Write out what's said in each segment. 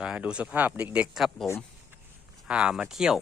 มาดูสภาพเด็กๆครับผมพามาเที่ยว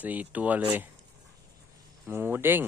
สี่ตัวเลย หมูเด้ง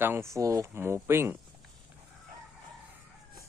กังฟู หมูปิ้ง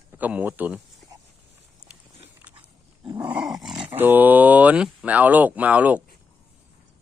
แล้วก็หมูตุน ตุนไม่เอาลูกไม่เอาลูก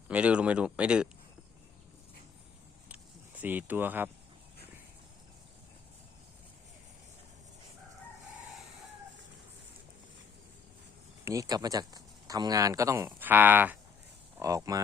ไม่ดื้อลูไม่ดื้อไม่ดื้อสี่ตัวครับ นี้กลับมาจากทำงานก็ต้องพาออกมา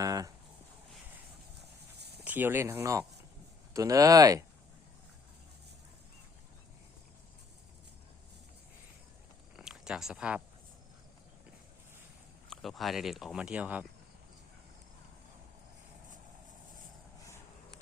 เที่ยวเล่นข้างนอกตัวเอ้ยจากสภาพเราพาเด็กๆออกมาเที่ยวครับ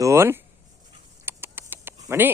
ตูน มานี่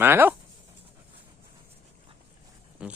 มาแล้ว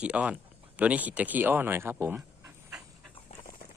ขี้อ้อน ตัวนี้ขีดจะขี้อ้อนหน่อยครับผม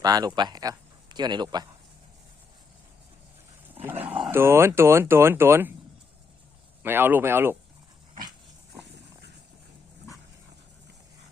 ปลาลูกไป เอ้าเที่ยวไหนลูกไปตูนตูนตูนตูนไม่เอาลูกไม่เอาลูก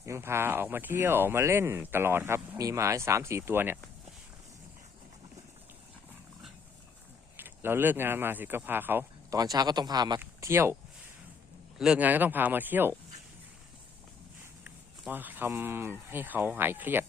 ยังพาออกมาเที่ยวออกมาเล่นตลอดครับ มีหมาสามสี่ตัวเนี่ย เราเลิกงานมาสิก็พาเขา ตอนเช้าก็ต้องพามาเที่ยว เลิกงานก็ต้องพามาเที่ยว ว่าทำให้เขาหายเครียด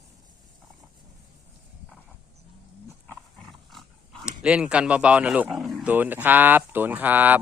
เล่นกันเบาๆนะลูกตูนครับตูนครับ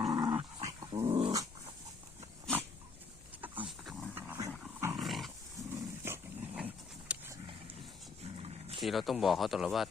ทีเราต้องบอกเขาตลอดว่า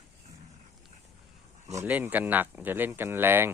อย่าเล่นกันหนักอย่าเล่นกันแรง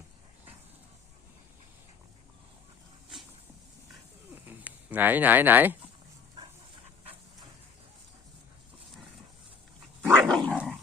ไหนไหนไหน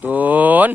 ตูน